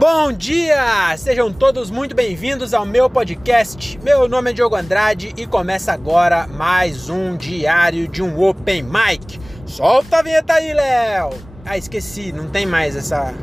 Bom dia! Sejam todos muito bem-vindos ao meu podcast. Meu nome é Diogo Andrade e começa agora mais um diário de um Open Mic. Solta a vinheta aí, Léo! Ah, esqueci, não tem mais essa,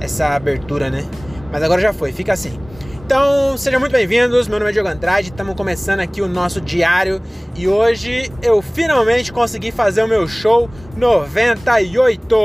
essa abertura, né? Mas agora já foi, fica assim. Então, sejam muito bem-vindos. Meu nome é Diogo Andrade, estamos começando aqui o nosso diário e hoje eu finalmente consegui fazer o meu show 98.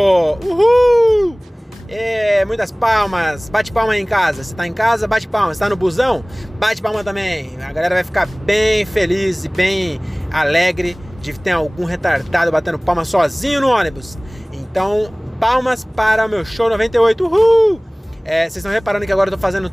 Uhul! É, muitas palmas, bate palma aí em casa. Você tá em casa, bate palma. Você tá no busão, bate palma também. A galera vai ficar bem feliz e bem alegre de ter algum retardado batendo palma sozinho no ônibus. Então, palmas para o meu show 98. Uhul! É, vocês estão reparando que agora eu tô fazendo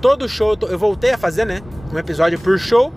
todo show, eu voltei a fazer, né? Um episódio por show.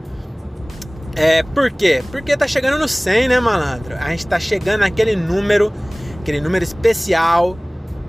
É, por quê? Porque tá chegando no 100, né, malandro? A gente tá chegando naquele número, aquele número especial,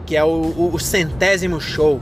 que é o, o, o centésimo show.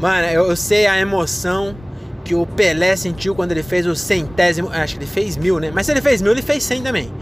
Mano, eu, eu, sei a emoção que o Pelé sentiu quando ele fez o centésimo. Acho que ele fez mil, né? Mas se ele fez mil, ele fez cem também.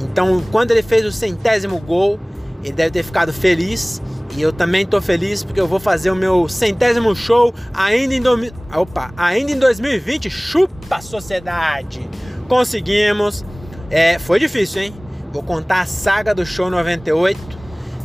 Então, quando ele fez o centésimo gol, ele deve ter ficado feliz. E eu também tô feliz porque eu vou fazer o meu centésimo show ainda em, do... Opa, ainda em 2020. Chupa sociedade! Conseguimos. É, foi difícil, hein? Vou contar a saga do show 98.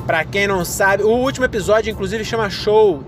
Pra quem não sabe, o último episódio, inclusive, chama Show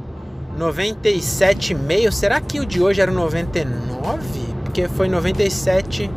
97,5. Será que o de hoje era 99? Porque foi 97.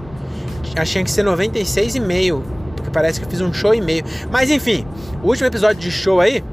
Achei que ser 96,5. Porque parece que eu fiz um show e meio. Mas enfim, o último episódio de show aí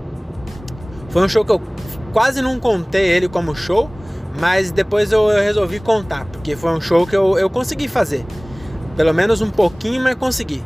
foi um show que eu quase não contei ele como show, mas depois eu resolvi contar, porque foi um show que eu, eu consegui fazer. Pelo menos um pouquinho, mas consegui.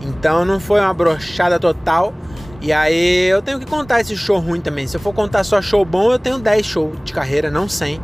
Então não foi uma brochada total. E aí eu tenho que contar esse show ruim também. Se eu for contar só show bom, eu tenho 10 shows de carreira, não 100.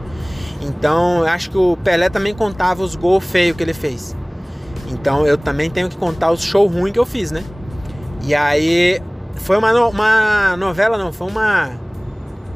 Então eu acho que o Pelé também contava os gols feios que ele fez. Então eu também tenho que contar os shows ruins que eu fiz, né? E aí foi uma, no, uma novela, não, foi uma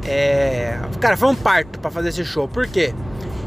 é... Cara, foi um parto para fazer esse show. Por quê?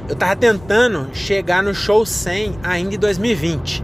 Eu tava tentando chegar no show 100 ainda em 2020.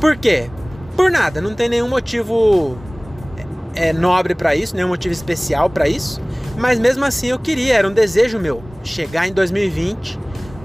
Por quê? Por nada, não tem nenhum motivo é, nobre para isso, nenhum motivo especial para isso. Mas mesmo assim eu queria, era um desejo meu, chegar em 2020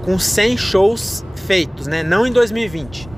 com 100 shows feitos, né? Não em 2020.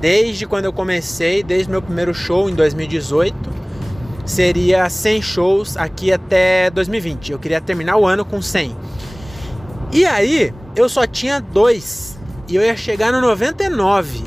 Desde quando eu comecei, desde meu primeiro show em 2018, seria 100 shows aqui até 2020. Eu queria terminar o ano com 100. E aí, eu só tinha dois e eu ia chegar no 99.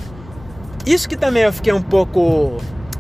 Isso que também eu fiquei um pouco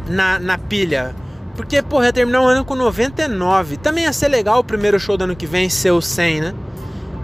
na, na pilha. Porque, porra, ia terminar o ano com 99. Também ia ser legal o primeiro show do ano que vem ser o 100, né?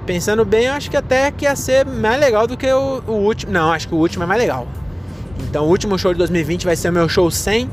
Pensando bem, eu acho que até que ia ser mais legal do que o, o último. Não, acho que o último é mais legal. Então, o último show de 2020 vai ser o meu show 100.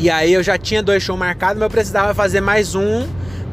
E aí eu já tinha dois shows marcados, mas eu precisava fazer mais um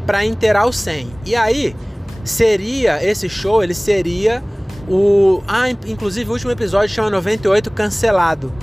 para inteirar o 100. E aí seria esse show, ele seria o ah, inclusive o último episódio chama 98 cancelado.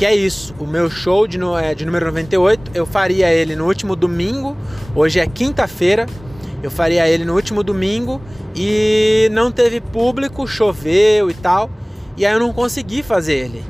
Que é isso, o meu show de, é, de número 98, eu faria ele no último domingo, hoje é quinta-feira, eu faria ele no último domingo e não teve público, choveu e tal, e aí eu não consegui fazer ele.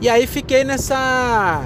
E aí fiquei nessa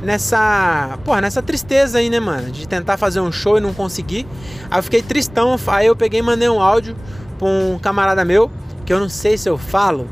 nessa, porra, nessa tristeza aí, né, mano? De tentar fazer um show e não conseguir. Aí eu fiquei tristão, aí eu peguei e mandei um áudio pra um camarada meu, que eu não sei se eu falo,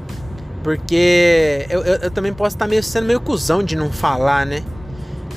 porque eu, eu, eu também posso estar meio sendo meio cuzão de não falar, né?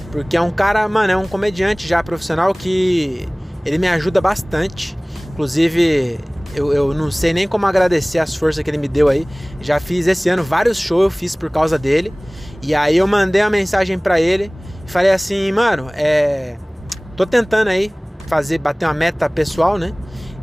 Porque é um cara, mano, é um comediante já profissional que ele me ajuda bastante. Inclusive, eu, eu não sei nem como agradecer as forças que ele me deu aí. Já fiz esse ano vários shows, eu fiz por causa dele. E aí eu mandei uma mensagem para ele e falei assim, mano, é. Tô tentando aí fazer, bater uma meta pessoal, né?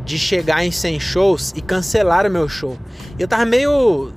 De chegar em 100 shows e cancelar o meu show. Eu tava meio.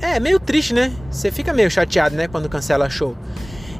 É, meio triste, né? Você fica meio chateado, né? Quando cancela show.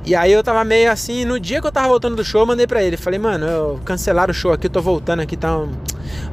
E aí eu tava meio assim, no dia que eu tava voltando do show, eu mandei pra ele. Falei, mano, eu cancelaram o show aqui, eu tô voltando aqui, tá um,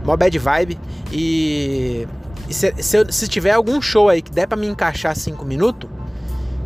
mó bad vibe. E, e se, se, se, tiver algum show aí que der pra me encaixar 5 minutos,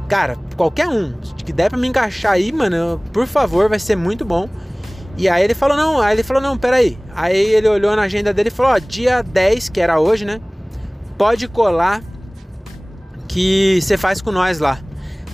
cara, qualquer um que der pra me encaixar aí, mano, por favor, vai ser muito bom. E aí ele falou, não, aí ele falou, não, peraí. Aí ele olhou na agenda dele e falou, ó, dia 10, que era hoje, né? Pode colar que você faz com nós lá.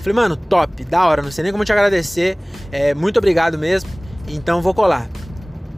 Falei, mano, top, da hora, não sei nem como te agradecer. É, muito obrigado mesmo. Então vou colar.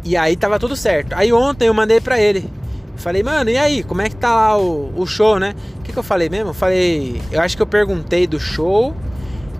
E aí tava tudo certo. Aí ontem eu mandei pra ele. Falei, mano, e aí, como é que tá lá o, o show, né? O que, que eu falei mesmo? Falei, eu acho que eu perguntei do show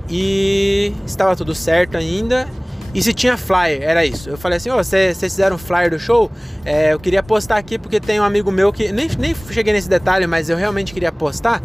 e estava tudo certo ainda. E se tinha flyer, era isso. Eu falei assim, ó, oh, vocês fizeram flyer do show? É, eu queria postar aqui porque tem um amigo meu que. Nem, nem cheguei nesse detalhe, mas eu realmente queria postar.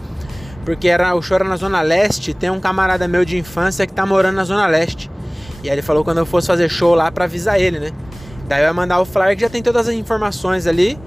Porque era, o show era na Zona Leste, tem um camarada meu de infância que tá morando na Zona Leste. E aí ele falou quando eu fosse fazer show lá pra avisar ele, né? Daí eu ia mandar o flyer que já tem todas as informações ali.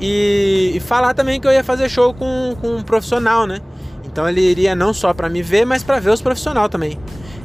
E, e falar também que eu ia fazer show com, com um profissional, né? Então ele iria não só para me ver, mas para ver os profissionais também.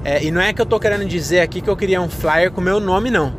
É, e não é que eu tô querendo dizer aqui que eu queria um flyer com meu nome, não.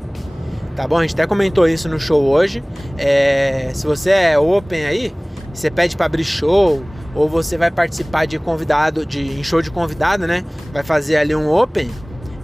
Tá bom? A gente até comentou isso no show hoje. É, se você é open aí, você pede para abrir show, ou você vai participar de convidado, de em show de convidado, né? Vai fazer ali um open.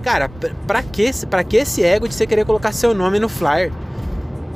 Cara, pra que, pra que esse ego de você querer colocar seu nome no flyer?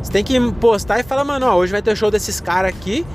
Você tem que postar e falar, mano, ó, hoje vai ter show desses caras aqui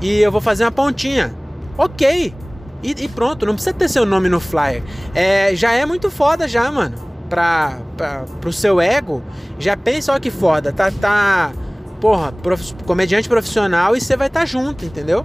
e eu vou fazer uma pontinha. Ok. E, e, pronto, não precisa ter seu nome no flyer. É, já é muito foda já, mano. Pra, pra, pro seu ego, já pensa, ó que foda. Tá, tá porra, prof, comediante profissional e você vai estar tá junto, entendeu?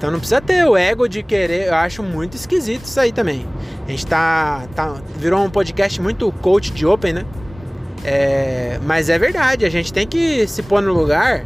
Então não precisa ter o ego de querer. Eu acho muito esquisito isso aí também. A gente tá. tá virou um podcast muito coach de open, né? É, mas é verdade, a gente tem que se pôr no lugar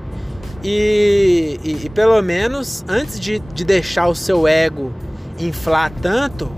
e, e, e pelo menos antes de, de deixar o seu ego inflar tanto,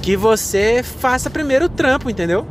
que você faça primeiro o trampo, entendeu?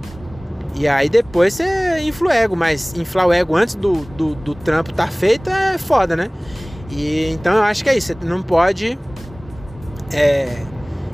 E aí depois você infla o ego, mas inflar o ego antes do, do, do trampo tá feito é foda, né? E então eu acho que é isso, você não pode. É,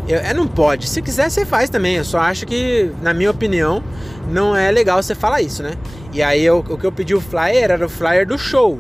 eu, é, não pode. Se quiser, você faz também. Eu só acho que, na minha opinião, não é legal você falar isso, né? E aí eu, o que eu pedi o flyer era o flyer do show.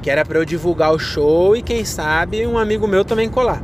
Que era para eu divulgar o show e quem sabe um amigo meu também colar.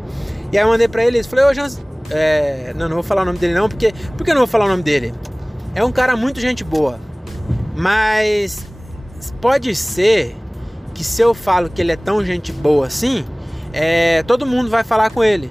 E aí eu mandei pra ele isso. Falei, ô Jans. É, não, não vou falar o nome dele não, porque. Por que eu não vou falar o nome dele? É um cara muito gente boa. Mas pode ser que se eu falo que ele é tão gente boa assim, é, todo mundo vai falar com ele.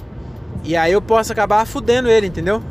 E aí eu posso acabar fudendo ele, entendeu?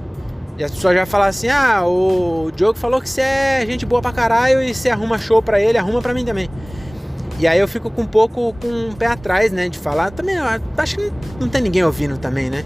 E as pessoas já falam assim: ah, o Diogo falou que você é gente boa pra caralho e você arruma show pra ele, arruma pra mim também. E aí eu fico com um pouco com um pé atrás, né? De falar. Também, acho que não tem ninguém ouvindo também, né?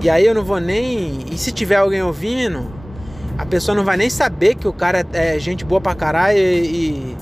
E aí eu não vou nem. E se tiver alguém ouvindo, a pessoa não vai nem saber que o cara é gente boa pra caralho e, e,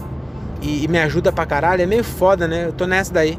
e me ajuda pra caralho. É meio foda, né? Eu tô nessa daí.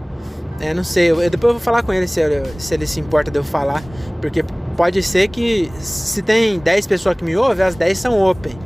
É, não sei, eu, depois eu vou falar com ele se, se ele se importa de eu falar, porque pode ser que se tem 10 pessoas que me ouvem, as 10 são open.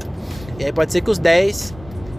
E aí pode ser que os 10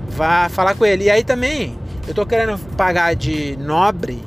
vá falar com ele. E aí também, eu tô querendo pagar de nobre,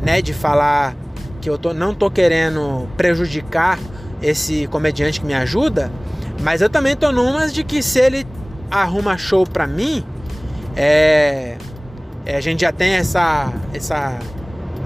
né, de falar que eu tô, não tô querendo prejudicar esse comediante que me ajuda, mas eu também tô numas de que se ele arruma show pra mim, é, é a gente já tem essa essa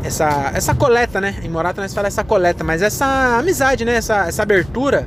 essa, essa coleta, né? Em Morata nós fala essa coleta, mas essa amizade, né? Essa, essa abertura.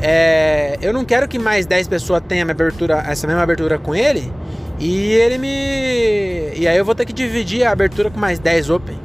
É, eu não quero que mais 10 pessoas tenham abertura, essa mesma abertura com ele. E ele me. E aí eu vou ter que dividir a abertura com mais 10 open.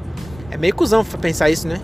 É meio cuzão pensar isso, né?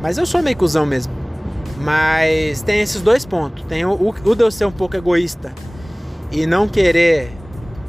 Mas eu sou meio cuzão mesmo. Mas tem esses dois pontos. Tem o, o, o de eu ser um pouco egoísta e não querer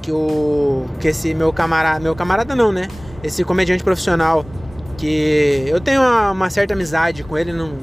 que o. que esse meu camarada. Meu camarada não, né? Esse comediante profissional que eu tenho uma, uma certa amizade com ele, não,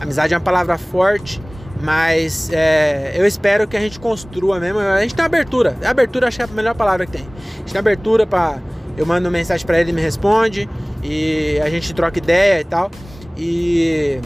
amizade é uma palavra forte, mas é, eu espero que a gente construa mesmo. A gente tem abertura, abertura acho que é a melhor palavra que tem. A gente tem abertura para eu mando mensagem para ele, ele me responde e a gente troca ideia e tal. E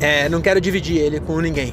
é, não quero dividir ele com ninguém.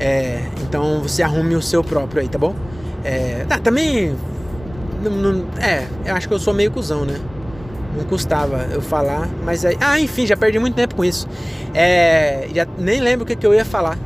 É, então você arrume o seu próprio aí, tá bom? É, tá, também. Não, não, é, eu acho que eu sou meio cuzão, né? Não custava eu falar, mas aí. Ah, enfim, já perdi muito tempo com isso. É, já nem lembro o que, que eu ia falar.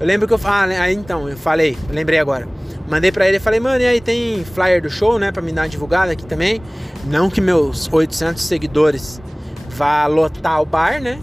Eu lembro que eu. Ah, então, eu falei, lembrei agora. Mandei pra ele e falei, mano, e aí tem flyer do show, né? Pra me dar divulgada aqui também. Não que meus 800 seguidores vá lotar o bar, né?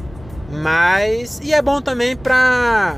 Mas. E é bom também pra.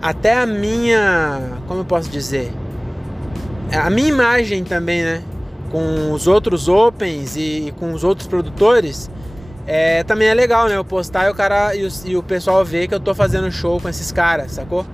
Até a minha. Como eu posso dizer? A minha imagem também, né? com os outros opens e, e com os outros produtores, é, também é legal, né? Eu postar e o cara e o, e o, pessoal vê que eu tô fazendo show com esses caras, sacou?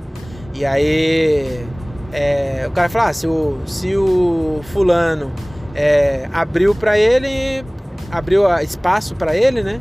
E aí é, o cara fala, ah, se o, se o fulano é, abriu para ele, abriu espaço para ele, né?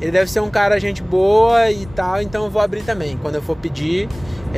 Ele deve ser um cara gente boa e tal, então eu vou abrir também. Quando eu for pedir,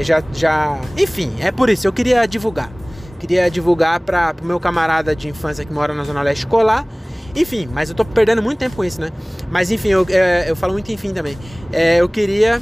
já, já. Enfim, é por isso, eu queria divulgar. Queria divulgar para o meu camarada de infância que mora na Zona Leste colar. Enfim, mas eu tô perdendo muito tempo com isso, né? Mas enfim, eu, é, eu falo muito enfim também. É, eu queria.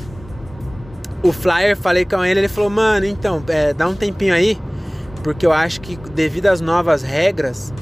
O flyer, falei com ele, ele falou, mano, então, é, dá um tempinho aí, porque eu acho que devido às novas regras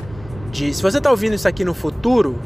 de. Se você tá ouvindo isso aqui no futuro,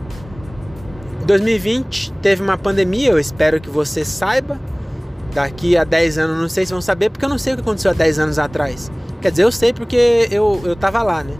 2020 teve uma pandemia, eu espero que você saiba. Daqui a 10 anos, não sei se vão saber, porque eu não sei o que aconteceu há 10 anos atrás. Quer dizer, eu sei porque eu, eu tava lá, né?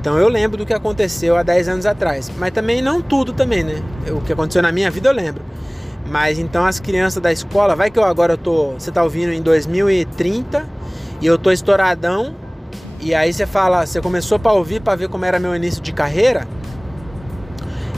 Então eu lembro do que aconteceu há 10 anos atrás. Mas também não tudo também, né? O que aconteceu na minha vida eu lembro. Mas então as crianças da escola, vai que eu agora eu tô. Você tá ouvindo em 2030 e eu tô estouradão. E aí você fala, você começou para ouvir para ver como era meu início de carreira.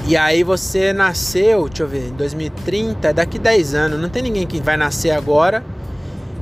E aí você nasceu, deixa eu ver, em 2030, daqui 10 anos. Não tem ninguém que vai nascer agora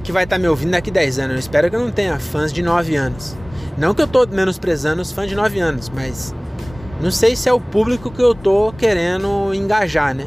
que vai estar tá me ouvindo daqui 10 anos. Eu espero que eu não tenha fãs de 9 anos. Não que eu tô menosprezando os fãs de 9 anos, mas não sei se é o público que eu tô querendo engajar, né?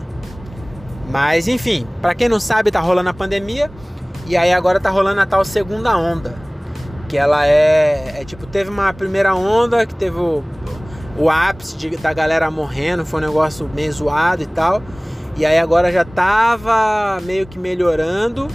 Mas enfim, para quem não sabe, tá rolando a pandemia e aí agora tá rolando a tal segunda onda. Que ela é, é tipo, teve uma primeira onda que teve o, o ápice de, da galera morrendo, foi um negócio meio zoado e tal. E aí agora já tava meio que melhorando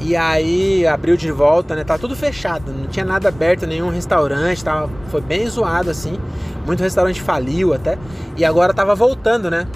e aí abriu de volta, né? Tava tudo fechado, não tinha nada aberto, nenhum restaurante, tava, foi bem zoado assim. Muito restaurante faliu até. E agora tava voltando, né?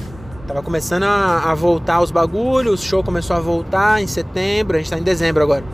Tava começando a, a voltar os bagulhos, o show começou a voltar em setembro, a gente tá em dezembro agora.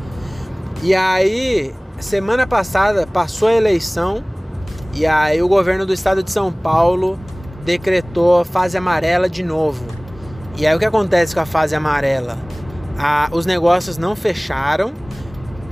E aí, semana passada passou a eleição e aí o governo do estado de São Paulo decretou fase amarela de novo. E aí o que acontece com a fase amarela? Os negócios não fecharam,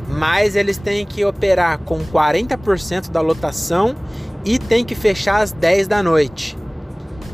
mas eles têm que operar com 40% da lotação e tem que fechar às 10 da noite.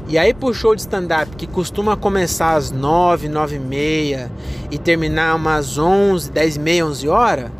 E aí pro show de stand-up, que costuma começar às 9, 9 e meia e terminar umas 11, 10 e meia, 11 horas,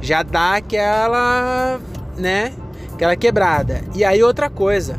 já dá aquela, né, aquela quebrada. E aí outra coisa,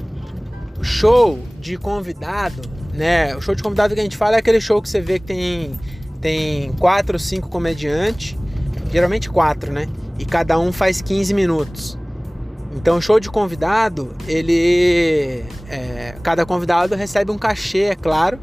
show de convidado, né, o show de convidado que a gente fala é aquele show que você vê que tem tem quatro ou cinco comediantes, geralmente quatro, né? E cada um faz 15 minutos. Então, show de convidado, ele. É, cada convidado recebe um cachê, é claro.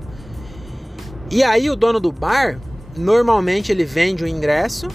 E aí, o dono do bar, normalmente ele vende o ingresso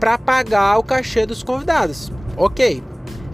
para pagar o cachê dos convidados. Ok.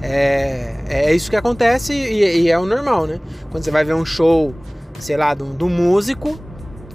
É, é isso que acontece e, e, é o normal, né? Quando você vai ver um show, sei lá, do, do músico,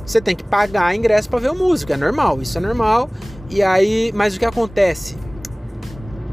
você tem que pagar ingresso para ver o músico, é normal, isso é normal. E aí, mas o que acontece?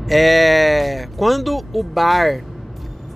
É quando o bar,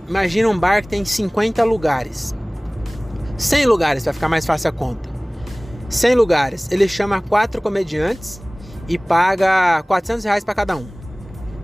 imagina um bar que tem 50 lugares. 100 lugares para ficar mais fácil a conta. 100 lugares, ele chama quatro comediantes e paga 400 reais para cada um.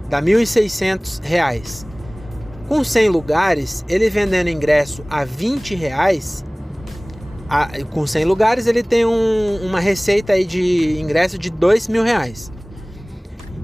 Dá 1.600 reais. Com 100 lugares, ele vendendo ingresso a 20 reais, a, com 100 lugares, ele tem um, uma receita aí de ingresso de 2 mil reais.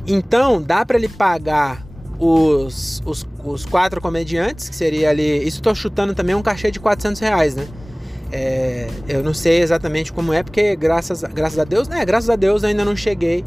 Então, dá para ele pagar os, os, os, quatro comediantes, que seria ali. Isso estou chutando também um cachê de 400 reais, né? É, eu não sei exatamente como é, porque graças, graças a Deus, né? Graças a Deus ainda não cheguei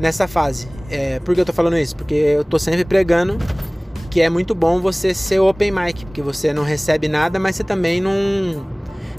nessa fase. É, por que eu tô falando isso? Porque eu tô sempre pregando que é muito bom você ser open mic, porque você não recebe nada, mas você também não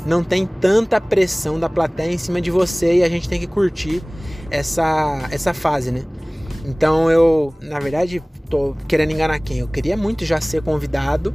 não tem tanta pressão da plateia em cima de você e a gente tem que curtir essa, essa fase, né? Então eu, na verdade, tô querendo enganar quem? Eu queria muito já ser convidado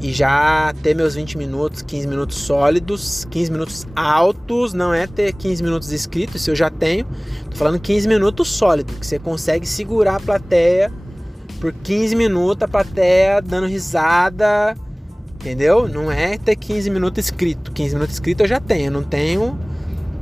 e já ter meus 20 minutos, 15 minutos sólidos, 15 minutos altos, não é ter 15 minutos escritos, isso eu já tenho. Tô falando 15 minutos sólido, que você consegue segurar a plateia por 15 minutos, a plateia dando risada, Entendeu? Não é ter 15 minutos escrito. 15 minutos escrito eu já tenho. Eu não tenho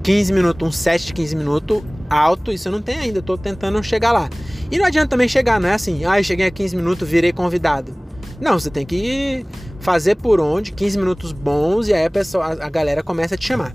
15 minutos, um set de 15 minutos alto. Isso eu não tenho ainda. Eu tô tentando chegar lá. E não adianta também chegar, não é assim, ah, eu cheguei a 15 minutos, virei convidado. Não, você tem que fazer por onde, 15 minutos bons, e aí a, pessoa, a, galera começa a te chamar.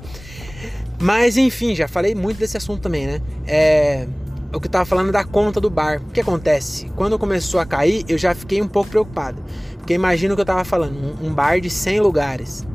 Mas enfim, já falei muito desse assunto também, né? É, o que eu tava falando da conta do bar. O que acontece? Quando começou a cair, eu já fiquei um pouco preocupado. Porque imagina o que eu tava falando, um, um bar de 100 lugares.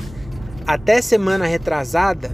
Até semana retrasada,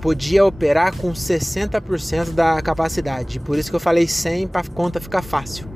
podia operar com 60% da capacidade. Por isso que eu falei 100 para conta ficar fácil.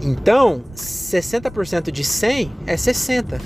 Então, 60% de 100 é 60.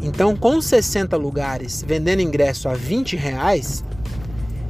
Então, com 60 lugares vendendo ingresso a 20 reais,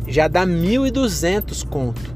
já dá 1.200 conto.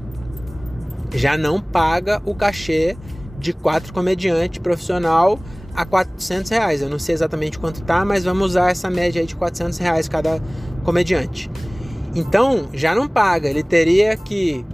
Já não paga o cachê de quatro comediantes profissional a 400 reais. Eu não sei exatamente quanto tá, mas vamos usar essa média aí de 400 reais cada comediante. Então, já não paga. Ele teria que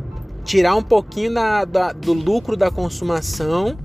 tirar um pouquinho da, da, do lucro da consumação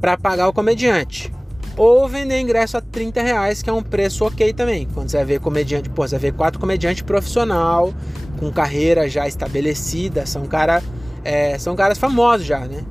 para pagar o comediante. Ou vender ingresso a 30 reais, que é um preço ok também. Quando você vai ver comediante, pô, você vai ver quatro comediantes profissional, com carreira já estabelecida, são, cara, é, são caras famosos já, né?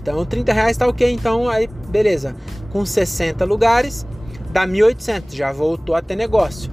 Então 30 reais tá ok, então aí beleza. Com 60 lugares, dá 1.800, já voltou a ter negócio.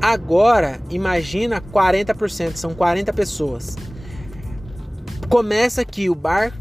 Agora, imagina 40%, são 40 pessoas. Começa aqui o bar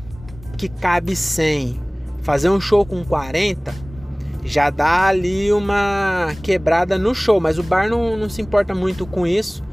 que cabe 100, fazer um show com 40, já dá ali uma quebrada no show, mas o bar não, não se importa muito com isso.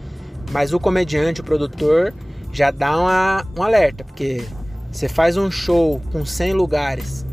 Mas o comediante, o produtor, já dá uma, um alerta, porque você faz um show com 100 lugares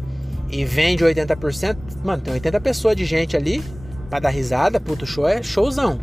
e vende 80%, mano, tem 80 pessoas de gente ali para dar risada, puto, show é showzão.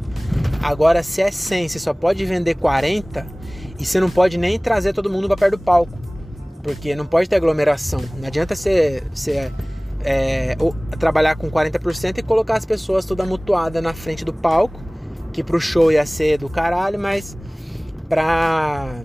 Agora, se é 100, você só pode vender 40 e você não pode nem trazer todo mundo para perto do palco. Porque não pode ter aglomeração. Não adianta você, você é, trabalhar com 40% e colocar as pessoas toda mutuada na frente do palco, que pro show ia ser do caralho, mas pra,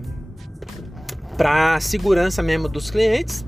pra segurança mesmo dos clientes,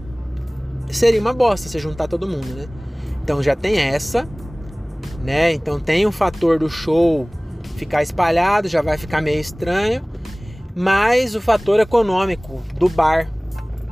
seria uma bosta você juntar todo mundo, né? Então já tem essa, né? Então tem o fator do show ficar espalhado, já vai ficar meio estranho. Mas o fator econômico do bar,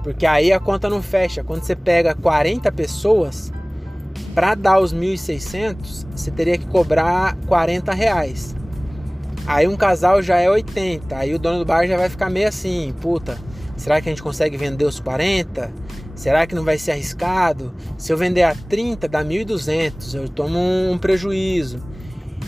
porque aí a conta não fecha. Quando você pega 40 pessoas, para dar os 1.600, você teria que cobrar 40 reais. Aí um casal já é 80. Aí o dono do bar já vai ficar meio assim, puta, será que a gente consegue vender os 40? Será que não vai ser arriscado? Se eu vender a 30, dá 1.200, eu tomo um prejuízo.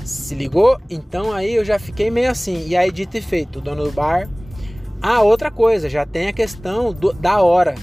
Se ligou? Então aí eu já fiquei meio assim. E aí, dito e feito, o dono do bar. Ah, outra coisa, já tem a questão do, da hora.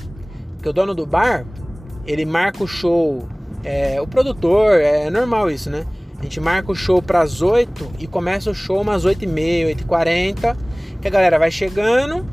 Porque o dono do bar, ele marca o show. É, o produtor, é normal isso, né? A gente marca o show para as 8 e começa o show umas 8h30, 8h40. Que a galera vai chegando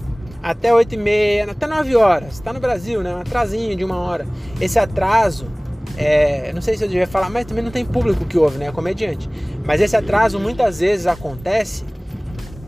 até 8h30, até 9 horas. Tá no Brasil, né? Um atrasinho de uma hora. Esse atraso é, não sei se eu devia falar, mas também não tem público que ouve, né? É comediante. Mas esse atraso muitas vezes acontece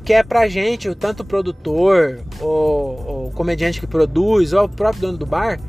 que é pra gente, o tanto produtor, ou o comediante que produz, ou o próprio dono do bar,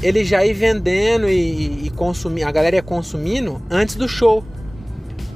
ele já ir vendendo e, e consumir, a galera ia consumindo antes do show.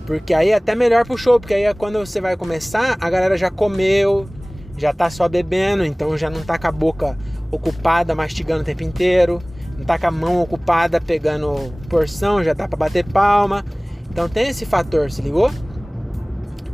Porque aí é até melhor pro show, porque aí é quando você vai começar, a galera já comeu, já tá só bebendo, então já não tá com a boca ocupada, mastigando o tempo inteiro não tá com a mão ocupada pegando porção, já tá para bater palma. Então tem esse fator, se ligou?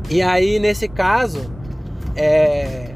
E aí nesse caso, é,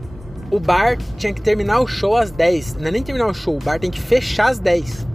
o bar tinha que terminar o show às 10. Não é nem terminar o show, o bar tem que fechar às 10.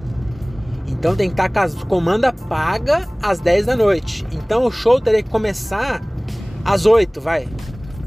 Então tem que estar tá com a comanda paga às 10 da noite. Então o show teria que começar às 8, vai.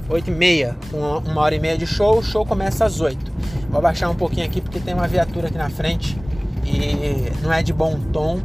8 e meia, uma, uma hora e meia de show, o show começa às 8. Vou abaixar um pouquinho aqui porque tem uma viatura aqui na frente e não é de bom tom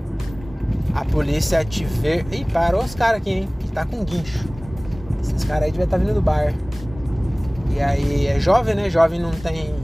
a polícia te ver. Ih, parou os caras aqui, hein? Que tá com guincho. Esses caras aí devem estar tá vindo do bar. E aí é jovem, né? Jovem não tem.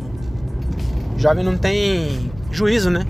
Jovem não tem juízo, né?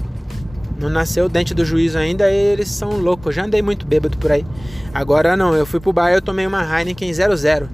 Não nasceu dente do juízo ainda, eles são loucos. Eu já andei muito bêbado por aí. Agora não, eu fui pro bar e eu tomei uma Heineken 00.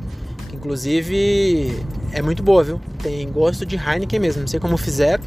Que inclusive é muito boa, viu? Tem gosto de Heineken mesmo. Não sei como fizeram.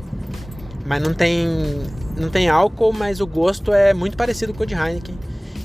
Mas não tem não tem álcool, mas o gosto é muito parecido com o de Heineken.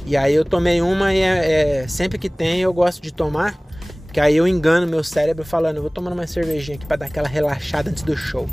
E aí eu tomei uma e é, é, sempre que tem eu gosto de tomar, porque aí eu engano meu cérebro falando, eu vou tomando uma cervejinha aqui para dar aquela relaxada antes do show.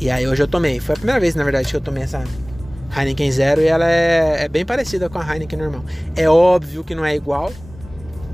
E aí hoje eu tomei. Foi a primeira vez, na verdade, que eu tomei essa Heineken Zero e ela é, é bem parecida com a Heineken normal. É óbvio que não é igual,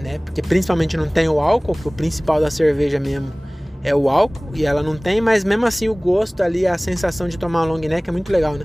né? Porque principalmente não tem o álcool, que o principal da cerveja mesmo é o álcool e ela não tem, mas mesmo assim o gosto ali, a sensação de tomar uma long neck é muito legal, né?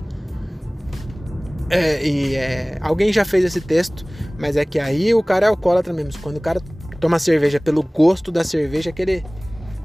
É, e é, alguém já fez esse texto, mas é que aí o cara é alcoólatra mesmo. Quando o cara toma cerveja pelo gosto da cerveja, é que ele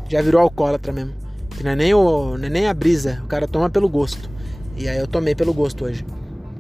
já virou alcoólatra mesmo. Que não é nem, o, não é nem a brisa, o cara toma pelo gosto. E aí eu tomei pelo gosto hoje.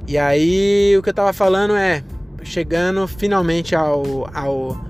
E aí o que eu tava falando é, chegando finalmente ao, ao,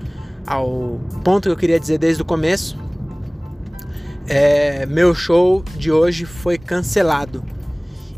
ao ponto que eu queria dizer desde o começo. É, meu show de hoje foi cancelado.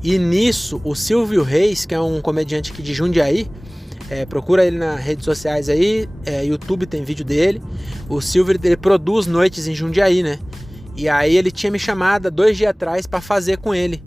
E nisso, o Silvio Reis, que é um comediante aqui de Jundiaí, é, procura ele nas redes sociais aí, é, YouTube tem vídeo dele. O Silvio ele produz noites em Jundiaí, né? E aí ele tinha me chamado dois dias atrás para fazer com ele.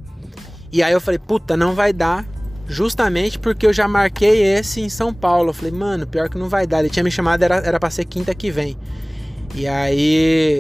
E aí eu falei, puta, não vai dar, justamente porque eu já marquei esse em São Paulo. Eu falei, mano, pior que não vai dar. Ele tinha me chamado, era, era pra ser quinta que vem. E aí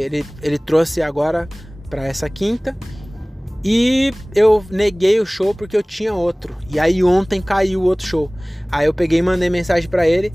ele, ele trouxe agora para essa quinta. E eu neguei o show porque eu tinha outro. E aí ontem caiu outro show. Aí eu peguei e mandei mensagem para ele.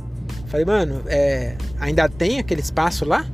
Falei, mano, é, ainda tem aquele espaço lá?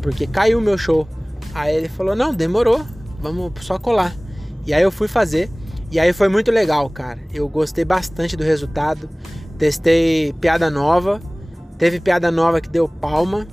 Porque caiu o meu show. Aí ele falou, não, demorou. Vamos só colar. E aí eu fui fazer. E aí foi muito legal, cara. Eu gostei bastante do resultado. Testei piada nova. Teve piada nova que deu palma.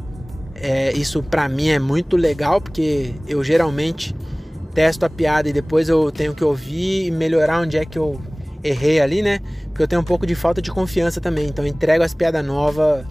É, isso pra mim é muito legal, porque eu geralmente testo a piada e depois eu tenho que ouvir e melhorar onde é que eu errei ali, né? Porque eu tenho um pouco de falta de confiança também. Então entrego as piadas novas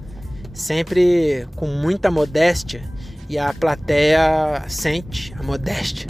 sempre com muita modéstia e a plateia sente a modéstia.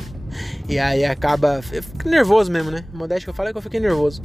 E aí acaba. Eu fico nervoso mesmo, né? Modéstia que eu falo é que eu fiquei nervoso.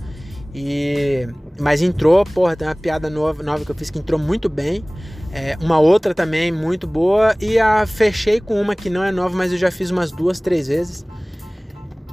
E mas entrou, porra, tem uma piada nova, nova que eu fiz que entrou muito bem. É, uma outra também muito boa e a fechei com uma que não é nova, mas eu já fiz umas duas, três vezes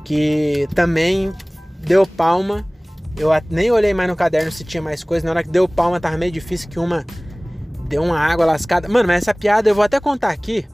que também deu palma. Eu nem olhei mais no caderno se tinha mais coisa. Na hora que deu palma, tava meio difícil que uma deu uma água lascada. Mano, mas essa piada eu vou até contar aqui.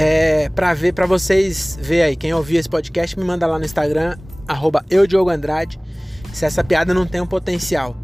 É, pra ver, para vocês ver aí. Quem ouvir esse podcast, me manda lá no Instagram, arroba Andrade, se essa piada não tem um potencial.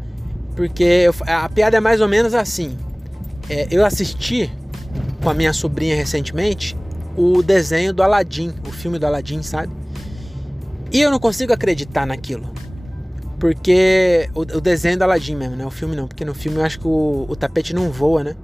Porque eu, a piada é mais ou menos assim. É, eu assisti com a minha sobrinha recentemente o desenho do Aladdin, o filme do Aladdin, sabe? E eu não consigo acreditar naquilo. Porque o, o desenho do Aladdin mesmo, né? O filme não, porque no filme eu acho que o, o tapete não voa, né?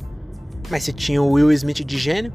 Mas se tinha o Will Smith de gênio,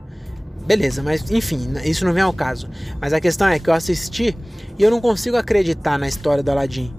beleza, mas enfim, isso não vem ao caso. Mas a questão é que eu assisti e eu não consigo acreditar na história do Aladdin.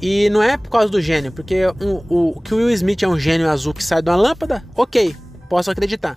E não é por causa do gênio, porque o, o que o Will Smith é um gênio azul que sai de uma lâmpada, ok, posso acreditar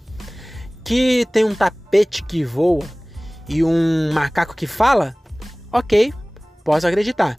que tem um tapete que voa e um macaco que fala, ok, posso acreditar.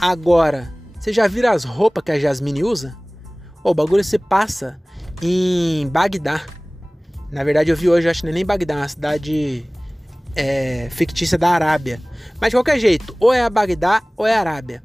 Agora, você já viram as roupas que a Jasmine usa? O bagulho se passa em Bagdá. Na verdade, eu vi hoje, acho que é nem Bagdá, é uma cidade é, fictícia da Arábia. Mas de qualquer jeito, ou é a Bagdá ou é a Arábia.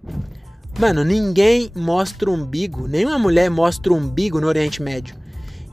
Mano, ninguém mostra umbigo, nenhuma mulher mostra umbigo no Oriente Médio.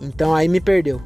Então aí me perdeu.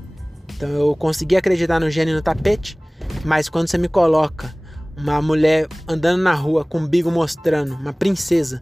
Então eu consegui acreditar no gênio no tapete, mas quando você me coloca uma mulher andando na rua com umbigo mostrando, uma princesa,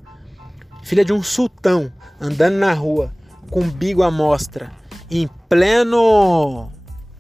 filha de um sultão, andando na rua com umbigo à mostra, em pleno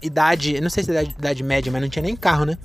idade, não sei se é idade, idade média, mas não tinha nem carro, né?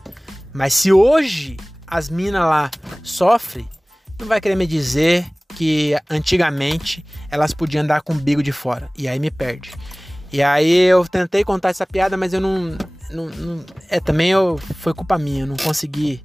Mas se hoje as minas lá sofrem, não vai querer me dizer que antigamente elas podiam andar com o umbigo de fora. E aí me perde. E aí eu tentei contar essa piada, mas eu não. não, não é, também eu, foi culpa minha, eu não consegui.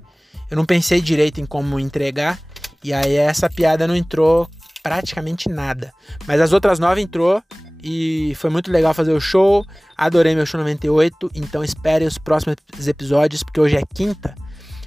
Eu não pensei direito em como entregar. E aí essa piada não entrou praticamente nada. Mas as outras nove entrou e foi muito legal fazer o show. Adorei meu show 98. Então espere os próximos episódios, porque hoje é quinta.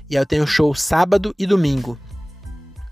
E eu tenho show sábado e domingo.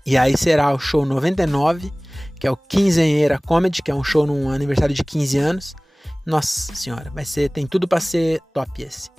E aí será o show 99, que é o Quinzenheira Comedy, que é um show num aniversário de 15 anos. Nossa senhora, vai ser, tem tudo para ser top esse.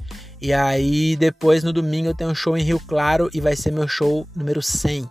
E aí depois no domingo eu tenho um show em Rio Claro e vai ser meu show número 100.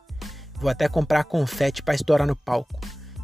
Vou até comprar confete para estourar no palco,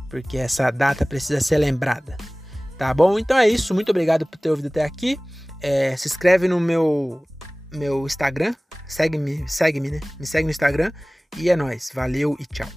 porque essa data precisa ser lembrada. Tá bom? Então é isso. Muito obrigado por ter ouvido até aqui. É, se inscreve no meu meu Instagram. Segue-me, segue-me, né? Me segue no Instagram. E é nóis. Valeu e tchau.